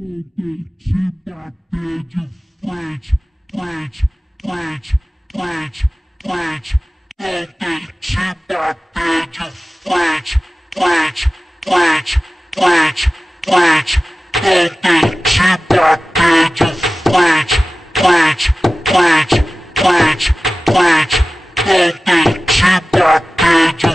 Keep that bed, you fridge, fridge, fridge, fridge, fridge. Don't be keep that bed, you fridge, fridge, fridge, fridge, fridge. Don't be keep that bed, you fridge.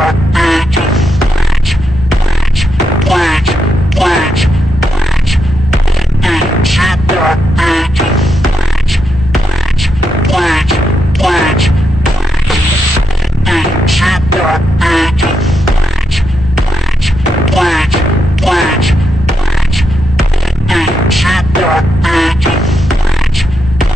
Super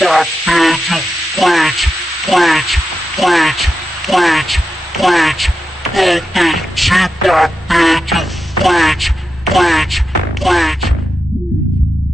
Super Plat, plat, plat, plat, ponte, chipa, peito, plat, plat, plat,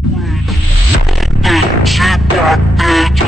ponte, chipa, peito.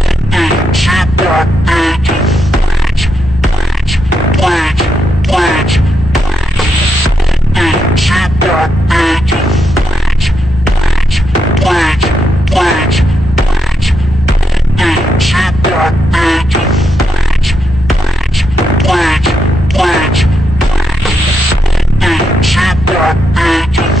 Age